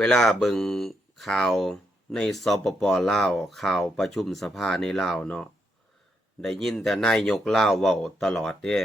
เวลาเบิ่งข่าวในสปปลาวข่าวประชุมสภาในลาวเนาะได้ยินแต่นายยกลาวเว้าตลอดเด้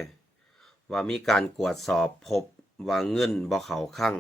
ว่ามีการกวดสอบพบว่าเงินบ่เขาคั่ง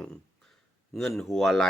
เงินหัวไหล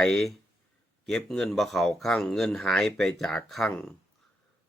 เก็บเงินบ่เขาคั่งเงินหายไปจากคั่ง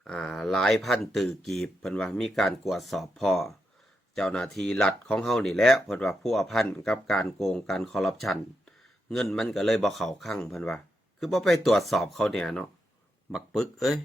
อ่าหลายพันตื่อกีบเพิ่นว่ามีการกวดสอบพ่อเจ้าหน้าที่รัฐของเฮานี่แหละเพิ่นว่าผู้อพันกับการโกงการคอร์รัปชัน เงินมันก็เลยบ่เข้าคั่งเพิ่นว่า คือบ่ไปตรวจสอบเขาเนี่ยเนาะบักปึกเอ้ย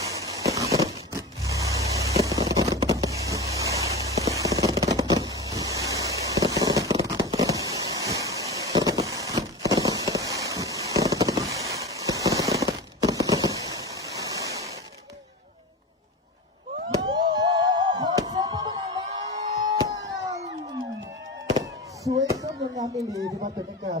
สวยงามงามดีที่มาเป็นอากาศ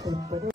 เต็มไปด้วย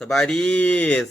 สบายดี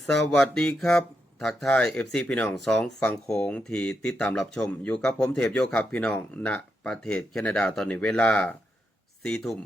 สวัสดีครับ ทักทาย FC พี่น้องสองฝั่งโขงที่ติดตามรับชม อยู่กับผมเทพโยครับพี่น้องณประเทศแคนาดาตอนนี้เวลา4ทุ่ม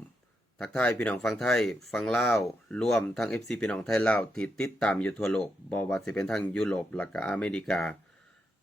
ทักทายพี่น้องฟังไทยฟังเล่าวรวมทั้ง FC พี่น้องไทยเล่าวที่ติดตามอยู่ทั่วโลกบ่ว่าสิเป็นทางยุโรปและก็อเมริกา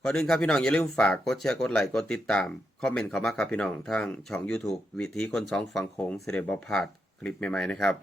ก่อนอื่นครับพี่น้องอย่าลืมฝากกดแชร์กดไลค์กดติดตามคอมเมนต์เข้ามาครับพี่น้องทางช่อง YouTube วิธีคนสองฝั่งโขงเสิได้บ่พลาดคลิปใหม่ๆนะครับ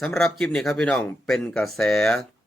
สำหรับคลิปนี้ครับพี่น้องเป็นกระแส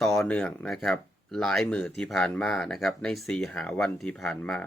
ต่อเนื่องนะครับ หลายมือที่ผ่านมานะครับ ในสี่หาวันที่ผ่านมา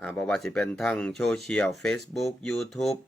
อ่าบอกว่าจะเป็นทั้งโซเชียล Facebook YouTube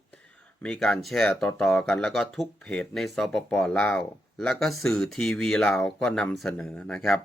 มีการแชร์ต่อๆกันแล้วก็ทุกเพจในสปปลาว แล้วก็สื่อทีวีลาวก็นำเสนอนะครับ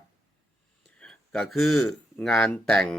ก็คืองานแต่ง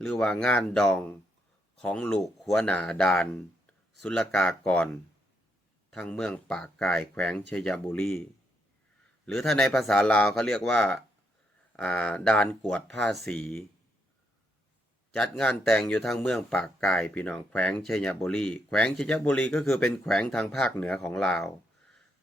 หรือว่างานดองของลูกหัวหนาดาน สุลกากร ทางเมืองปากกายแขวงเชยบุรี หรือถ้าในภาษาลาวเขาเรียกว่าอ่าดานกวดผ้าสี จัดงานแต่งอยู่ทางเมืองปากกายพี่น้องแขวงเชยบุรี แขวงเชยบุรีก็คือเป็นแขวงทางภาคเหนือของลาว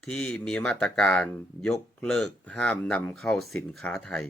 ที่มีมาตรการยกเลิกห้ามนำเข้าสินค้าไทย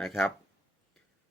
นะครับ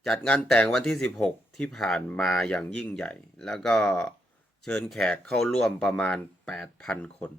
จัดงานแต่งวันที่ 16 ที่ผ่านมาอย่างยิ่งใหญ่ แล้วก็ เชิญแขกเข้าร่วมประมาณ 8,000 คน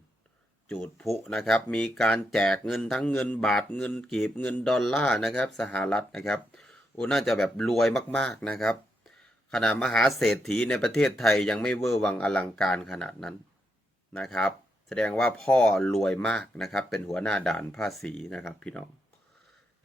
จูดพุนะครับ มีการแจกเงินทั้งเงินบาทเงินกีบเงินดอลลาร์นะครับ สหรัฐนะครับโอ้น่าจะแบบรวยมากๆนะครับ ขนาดมหาเศรษฐีในประเทศไทยยังไม่เวอร์วังอลังการขนาดนั้นนะครับ แสดงว่าพ่อรวยมากนะครับ เป็นหัวหน้าด่านภาษีนะครับพี่น้อง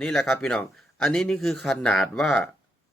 นี่แหละครับพี่น้อง อันนี้นี่คือขนาดว่า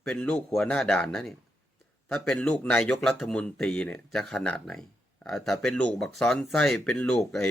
เป็นลูกหัวหน้าด่านนะเนี่ย ถ้าเป็นลูกนายกรัฐมนตรีเนี่ยจะขนาดไหนถ้าเป็นลูกบักซ้อนไส้เป็นลูกไอ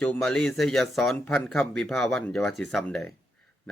จูมารีไสยาซ้อนพันคำวิภาวันจะว่าสิซ้ำใด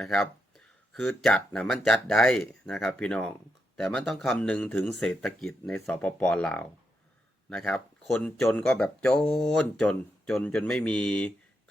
นะครับ คือจัดนะมันจัดได้นะครับพี่น้อง แต่มันต้องคำนึงถึงเศรษฐกิจในสปปลาวนะครับ คนจนก็แบบจนจนจนจนไม่มี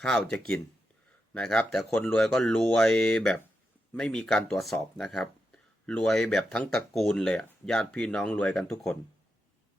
ข้าวจะกินนะครับ แต่คนรวยก็รวยแบบไม่มีการตรวจสอบนะครับ รวยแบบทั้งตระกูลเลยญาติพี่น้องรวยกันทุกคน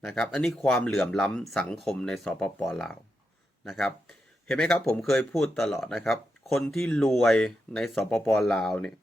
นะครับ อันนี้ความเหลื่อมล้ำสังคมในสปปลาวนะครับ เห็นไหมครับผมเคยพูดตลอดนะครับ คนที่รวยในสปปลาวเนี่ย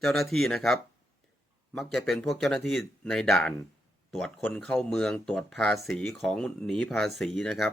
เจ้าหน้าที่นะครับ มักจะเป็นพวกเจ้าหน้าที่ในด่าน ตรวจคนเข้าเมืองตรวจภาษีของหนีภาษีนะครับ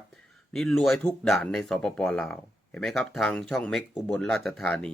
นี่รวยทุกด่านในสปปลาว เห็นไหมครับทางช่องเม็กอุบลราชธานี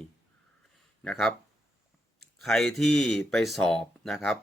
นะครับ ใครที่ไปสอบนะครับ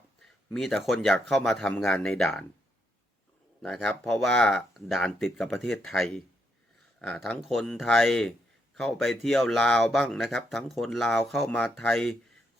มีแต่คนอยากเข้ามาทำงานในด่านนะครับ เพราะว่าด่านติดกับประเทศไทยทั้งคนไทยเข้าไปเที่ยวลาวบ้างนะครับ ทั้งคนลาวเข้ามาไทย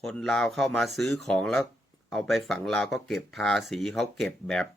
คนลาวเข้ามาซื้อของแล้วเอาไปฝั่งลาวก็เก็บภาษีเขาเก็บแบบ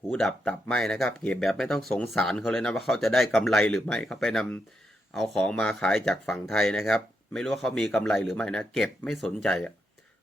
หูดับตับไหมนะครับ เก็บแบบไม่ต้องสงสารเขาเลยนะว่าเขาจะได้กำไรหรือไม่เขาไปนำเอาของมาขายจากฝั่งไทยนะครับ ไม่รู้ว่าเขามีกำไรหรือไม่นะ เก็บไม่สนใจอะ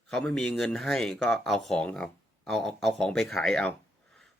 เขาไม่มีเงินให้ก็เอาของเอาเอาเอาเอาของไปขายเอา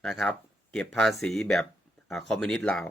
นะครับ เก็บภาษีแบบอคอมมิวนิสต์ลาว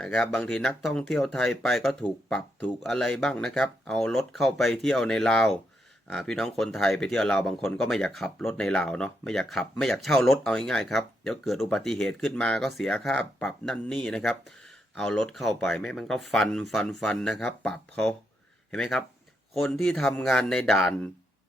นะครับบางทีนักท่องเที่ยวไทยไปก็ถูกปรับถูกอะไรบ้างนะครับ เอารถเข้าไปเที่ยวในลาวพี่น้องคนไทยไปเที่ยวลาวบางคนก็ไม่อยากขับรถในลาวเนาะไม่อยากขับ ไม่อยากเช่ารถเอาง่ายๆครับเดี๋ยวเกิดอุบัติเหตุขึ้นมาก็เสียค่าปรับนั่นนี่นะครับ เอารถเข้าไปไม่มันก็ฟันฟันฟันนะครับ ปรับเขาเห็นไหมครับ คนที่ทำงานในด่าน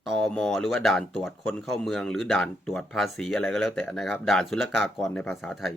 ตอมหรือว่าด่านตรวจคนเข้าเมือง หรือด่านตรวจภาษีอะไรก็แล้วแต่นะครับ ด่านศุลกากรในภาษาไทย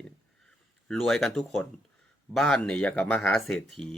รวยกันทุกคน บ้านเนี่ยอย่างกับมหาเศรษฐี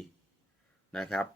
นะครับ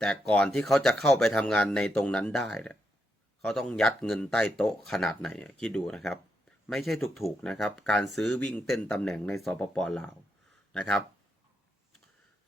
แต่ก่อนที่เขาจะเข้าไปทำงานในตรงนั้นได้เนี่ยเขาต้องยัดเงินใต้โต๊ะขนาดไหนคิดดูนะครับ ไม่ใช่ถูกๆนะครับ การซื้อวิ่งเต้นตำแหน่งในสปปลาวนะครับ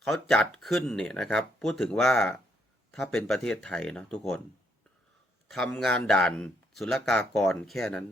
เขาจัดขึ้นเนี่ยนะครับ พูดถึงว่าถ้าเป็นประเทศไทยเนาะทุกคน ทำงานด่านศุลกากรแค่นั้น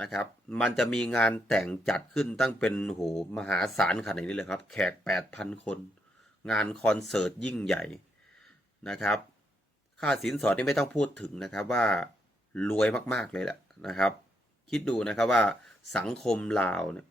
นะครับ มันจะมีงานแต่งจัดขึ้นตั้งเป็นโหมหาศาลขนาดนี้เลยครับ แขก 8,000 คน งานคอนเสิร์ตยิ่งใหญ่นะครับ ค่าสินสอดนี่ไม่ต้องพูดถึงนะครับว่ารวยมากๆเลยแหละนะครับ คิดดูนะครับว่าสังคมลาวเนี่ย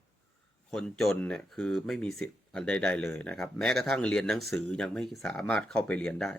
คนจนเนี่ยคือไม่มีสิทธิ์อะไรใดๆเลยนะครับ แม้กระทั่งเรียนหนังสือยังไม่สามารถเข้าไปเรียนได้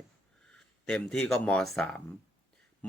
เต็มที่ก็มสา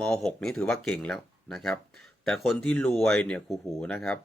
มมหกนี่ถือว่าเก่งแล้วนะครับ แต่คนที่รวยเนี่ยคูหูนะครับ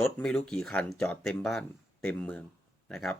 รถไม่รู้กี่คันจอดเต็มบ้านเต็มเมืองนะครับ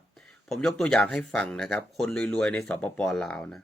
ผมยกตัวอย่างให้ฟังนะครับ คนรวยๆในสปปลาวนะ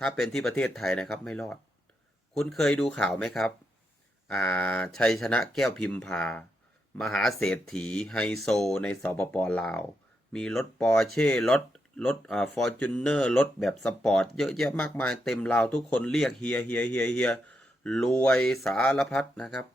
ถ้าเป็นที่ประเทศไทยนะครับไม่รอด คุณเคยดูข่าวไหมครับอ่าชัยชนะแก้วพิมพา มหาเศรษฐีไฮโซในสปปลาว มีรถปอร์เช่รถ รถอ่าฟอร์จูเนอร์รถแบบสปอร์ตเยอะแยะมากมายเต็มลาวทุกคนเรียกเฮียเฮียเฮียเฮียรวยสารพัดนะครับ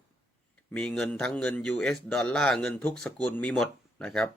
มีเงินทั้งเงิน US ดอลลาร์เงินทุกสกุลมีหมดนะครับ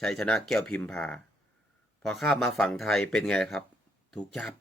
ชัยชนะแก้วพิมพา พอข้ามมาฝั่งไทยเป็นไงครับ ถูกจับ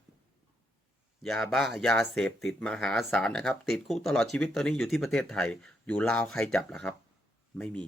ยาบ้ายาเสพติดมหาศาลนะครับ ติดคุกตลอดชีวิตตอนนี้อยู่ที่ประเทศไทย อยู่ลาวใครจับล่ะครับ ไม่มี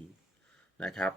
นะครับ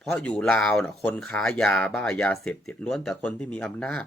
เพราะอยู่ลาวน่ะ คนค้ายาบ้ายาเสพติดล้วนแต่คนที่มีอำนาจ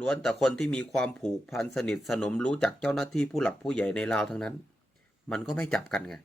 ล้วนแต่คนที่มีความผูกพันสนิทสนมรู้จักเจ้าหน้าที่ผู้หลักผู้ใหญ่ในลาวทั้งนั้น มันก็ไม่จับกันไง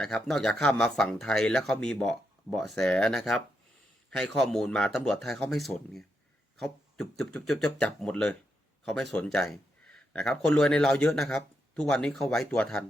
นะครับ นอกจากข้ามมาฝั่งไทยแล้วเขามีเบาะเบาะแสนะครับ ให้ข้อมูลมาตำรวจไทยเขาไม่สนไงเขาจุบจุบจุบจุบจุบจับหมดเลยเขาไม่สนใจนะครับ คนรวยในลาวเยอะนะครับ ทุกวันนี้เขาไว้ตัวทัน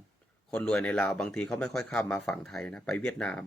คนรวยในลาวบางทีเขาไม่ค่อยข้ามมาฝั่งไทยนะไปเวียดนาม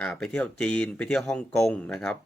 อ่าไปเที่ยวจีนไปเที่ยวฮ่องกงนะครับ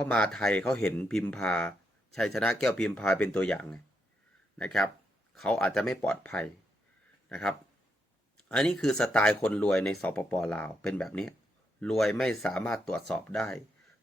พราะมาไทยเขาเห็นพิมพาชัยชนะแก้วพิมพาเป็นตัวอย่างไงนะครับเขาอาจจะไม่ปลอดภัยนะครับ อันนี้คือสไตล์คนรวยในสปปลาวเป็นแบบนี้รวยไม่สามารถตรวจสอบได้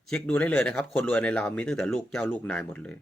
เช็คดูได้เลยนะครับ คนรวยในลาวมีตั้งแต่ลูกเจ้าลูกนายหมดเลย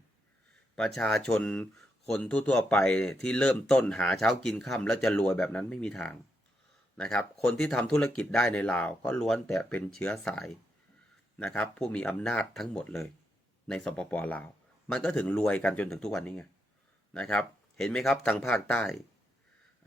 ประชาชนคนทั่วๆไปที่เริ่มต้นหาเช้ากินค่ำแล้วจะรวยแบบนั้นไม่มีทาง นะครับ คนที่ทำธุรกิจได้ในลาวก็ล้วนแต่เป็นเชื้อสายนะครับ ผู้มีอำนาจทั้งหมดเลย ในสปปลาว มันก็ถึงรวยกันจนถึงทุกวันนี้ไงนะครับ เห็นไหมครับทางภาคใต้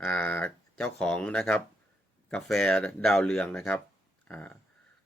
อ่าเจ้าของนะครับ กาแฟดาวเรืองนะครับอ่า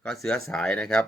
ก็เสือสายนะครับ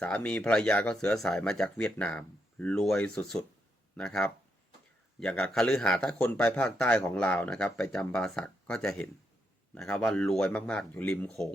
สามีภรรยาก็เสือสายมาจากเวียดนาม รวยสุดๆนะครับ อย่างกับคฤหาสน์ถ้าคนไปภาคใต้ของลาวนะครับ ไปจำบาสักก็จะเห็น นะครับว่ารวยมากๆอยู่ริมโขง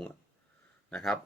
นะครับ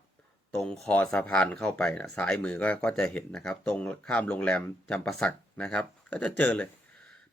ตรงคอสะพานเข้าไปนะซ้ายมือก็ก็จะเห็นนะครับ ตรงข้ามโรงแรมจำปาสักนะครับ ก็จะเจอเลย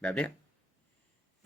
แบบเนี้ย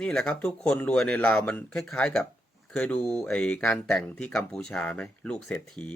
นี่แหละครับทุกคนรวยในลาวมันคล้าย ๆ กับเคยดูไอ้งานแต่งที่กัมพูชาไหมลูกเศรษฐี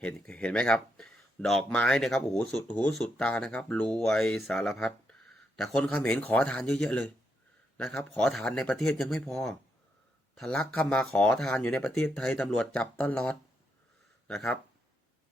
เห็นเห็นไหมครับ ดอกไม้นะครับโอ้โหสุดหูสุดตานะครับ รวยสารพัดแต่คนเขมรขอทานเยอะๆเลยนะครับ ขอทานในประเทศยังไม่พอ ทะลักเข้ามาขอทานอยู่ในประเทศไทยตำรวจจับตลอดนะครับ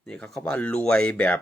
นี่เขาเขาว่ารวยแบบ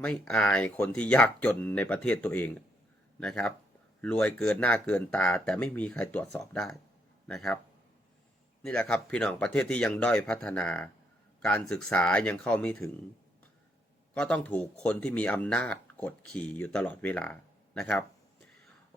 ไม่อายคนที่ยากจนในประเทศตัวเองนะครับ รวยเกินหน้าเกินตา แต่ไม่มีใครตรวจสอบได้นะครับ นี่แหละครับพี่น้องประเทศที่ยังด้อยพัฒนา การศึกษายังเข้าไม่ถึง ก็ต้องถูกคนที่มีอำนาจกดขี่อยู่ตลอดเวลานะครับ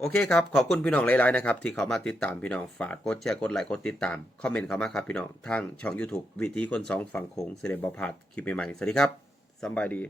โอเคครับ ขอบคุณพี่น้องหลายๆนะครับ ที่เขามาติดตามพี่น้องฝากกดแชร์กดไลค์กดติดตาม คอมเมนต์เข้ามาครับพี่น้องทางช่อง YouTube วิธีคนสองฝั่งโขงเสด็จบพลาดคลิปใหม่ๆ สวัสดีครับสบายดี